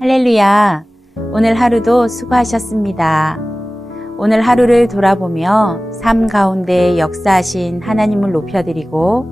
할렐루야. 오늘 하루도 수고하셨습니다. 오늘 하루를 돌아보며 삶 가운데 역사하신 하나님을 높여드리고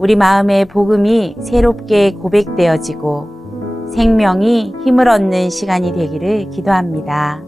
우리 마음의 복음이 새롭게 고백되어지고 생명이 힘을 얻는 시간이 되기를 기도합니다.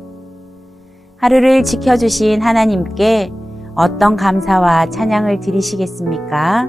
하루를 지켜주신 하나님께 어떤 감사와 찬양을 드리시겠습니까?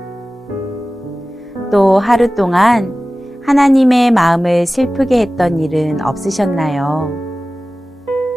또 하루 동안 하나님의 마음을 슬프게 했던 일은 없으셨나요?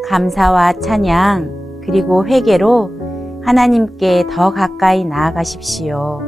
감사와 찬양, 그리고 회개로 하나님께 더 가까이 나아가십시오.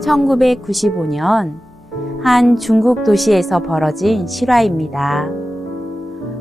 1995년 한 중국 도시에서 벌어진 실화입니다.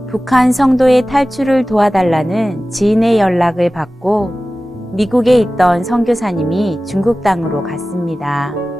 북한 성도의 탈출을 도와달라는 지인의 연락을 받고 미국에 있던 선교사님이 중국 땅으로 갔습니다.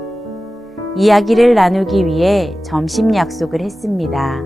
이야기를 나누기 위해 점심 약속을 했습니다.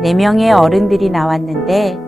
네 명의 어른들이 나왔는데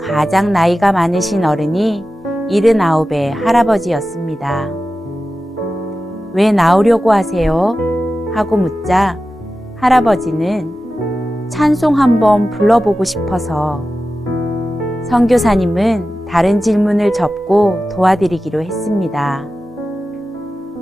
가장 나이가 많으신 어른이 79의 할아버지였습니다. 왜 나오려고 하세요? 하고 묻자 할아버지는 찬송 한번 불러보고 싶어서 선교사님은 다른 질문을 접고 도와드리기로 했습니다.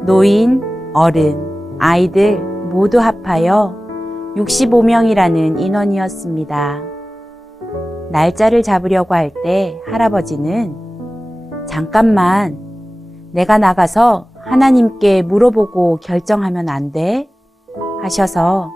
노인, 어른, 아이들 모두 합하여 65명이라는 인원이었습니다. 날짜를 잡으려고 할 때 할아버지는 잠깐만 내가 나가서 하나님께 물어보고 결정하면 안 돼? 하셔서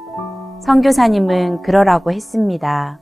선교사님은 그러라고 했습니다.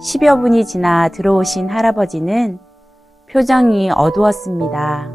10여 분이 지나 들어오신 할아버지는 표정이 어두웠습니다.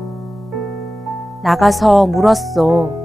나가서 물었소.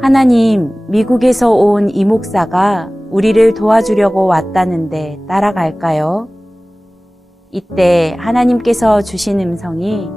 하나님, 미국에서 온 이 목사가 우리를 도와주려고 왔다는데 따라갈까요? 이때 하나님께서 주신 음성이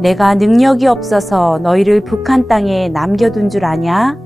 내가 능력이 없어서 너희를 북한 땅에 남겨둔 줄 아냐?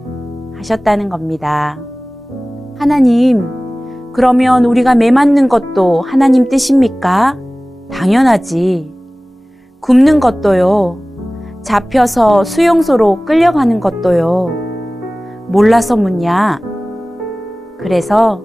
하셨다는 겁니다. 하나님, 그러면 우리가 매 맞는 것도 하나님 뜻입니까? 당연하지. 굶는 것도요. 잡혀서 수용소로 끌려가는 것도요. 몰라서 묻냐? 그래서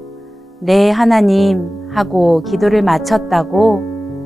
네 하나님 하고 기도를 마쳤다고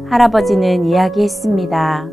할아버지는 이야기했습니다.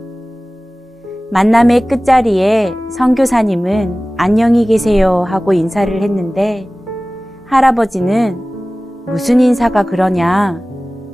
만남의 끝자리에 선교사님은 안녕히 계세요 하고 인사를 했는데 할아버지는 무슨 인사가 그러냐?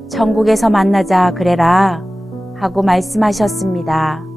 천국에서 만나자 그래라 하고 말씀하셨습니다.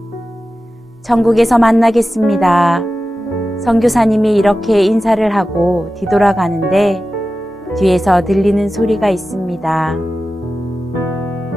천국에서 만나겠습니다. 선교사님이 이렇게 인사를 하고 뒤돌아가는데 뒤에서 들리는 소리가 있습니다.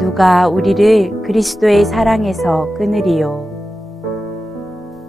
누가 우리를 그리스도의 사랑에서 끊으리요.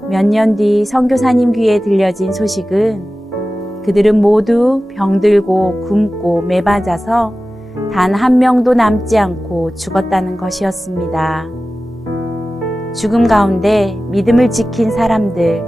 몇 년 뒤 선교사님 귀에 들려진 소식은 그들은 모두 병들고 굶고 매맞아서 단 한 명도 남지 않고 죽었다는 것이었습니다. 죽음 가운데 믿음을 지킨 사람들,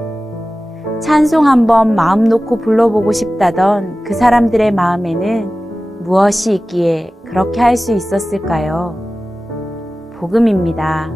찬송 한번 마음 놓고 불러보고 싶다던 그 사람들의 마음에는 무엇이 있기에 그렇게 할 수 있었을까요? 복음입니다.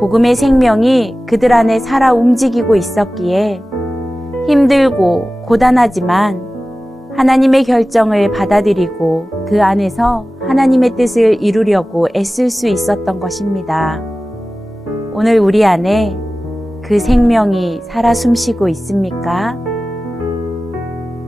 복음의 생명이 그들 안에 살아 움직이고 있었기에 힘들고 고단하지만 하나님의 결정을 받아들이고 그 안에서 하나님의 뜻을 이루려고 애쓸 수 있었던 것입니다. 오늘 우리 안에 그 생명이 살아 숨쉬고 있습니까?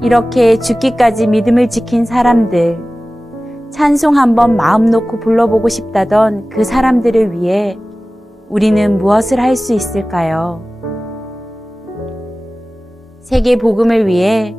이렇게 죽기까지 믿음을 지킨 사람들, 찬송 한번 마음 놓고 불러보고 싶다던 그 사람들을 위해 우리는 무엇을 할 수 있을까요? 세계 복음을 위해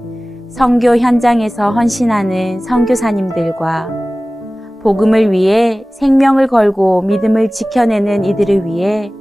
성교 현장에서 헌신하는 선교사님들과 복음을 위해 생명을 걸고 믿음을 지켜내는 이들을 위해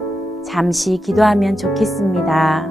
잠시 기도하면 좋겠습니다.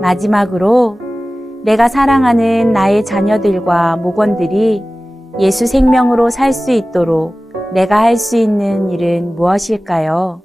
마지막으로 내가 사랑하는 나의 자녀들과 목원들이 예수 생명으로 살 수 있도록 내가 할 수 있는 일은 무엇일까요?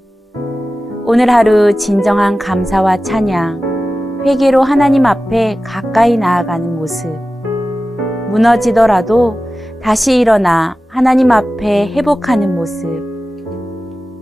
오늘 하루 진정한 감사와 찬양, 회개로 하나님 앞에 가까이 나아가는 모습. 무너지더라도 다시 일어나 하나님 앞에 회복하는 모습.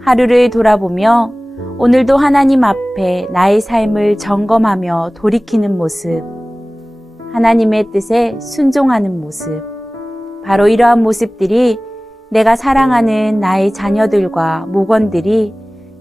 하루를 돌아보며 오늘도 하나님 앞에 나의 삶을 점검하며 돌이키는 모습. 하나님의 뜻에 순종하는 모습. 바로 이러한 모습들이 내가 사랑하는 나의 자녀들과 목원들이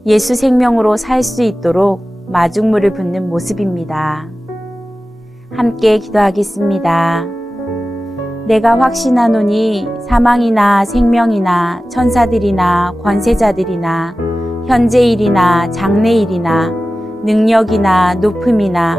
예수 생명으로 살 수 있도록 마중물을 붓는 모습입니다. 함께 기도하겠습니다. 내가 확신하노니 사망이나 생명이나 천사들이나 권세자들이나 현재일이나 장래일이나 능력이나 높음이나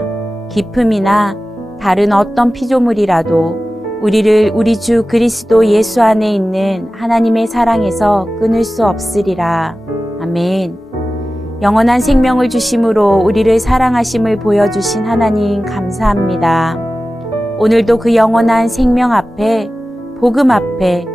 깊음이나 다른 어떤 피조물이라도 우리를 우리 주 그리스도 예수 안에 있는 하나님의 사랑에서 끊을 수 없으리라. 아멘. 영원한 생명을 주심으로 우리를 사랑하심을 보여주신 하나님 감사합니다. 오늘도 그 영원한 생명 앞에, 복음 앞에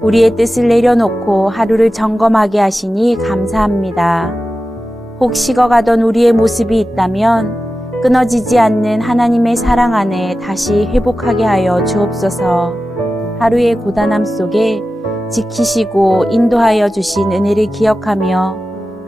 우리의 뜻을 내려놓고 하루를 점검하게 하시니 감사합니다. 혹 식어가던 우리의 모습이 있다면 끊어지지 않는 하나님의 사랑 안에 다시 회복하게 하여 주옵소서. 하루의 고단함 속에 지키시고 인도하여 주신 은혜를 기억하며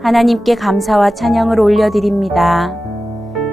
하나님께 감사와 찬양을 올려드립니다.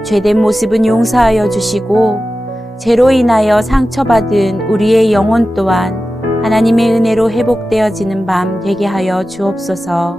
죄된 모습은 용서하여 주시고 죄로 인하여 상처받은 우리의 영혼 또한 하나님의 은혜로 회복되어지는 밤 되게 하여 주옵소서.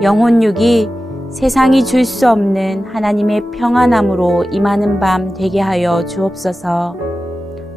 영혼육이 세상이 줄 수 없는 하나님의 평안함으로 임하는 밤 되게 하여 주옵소서.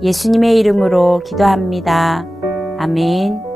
예수님의 이름으로 기도합니다. 아멘.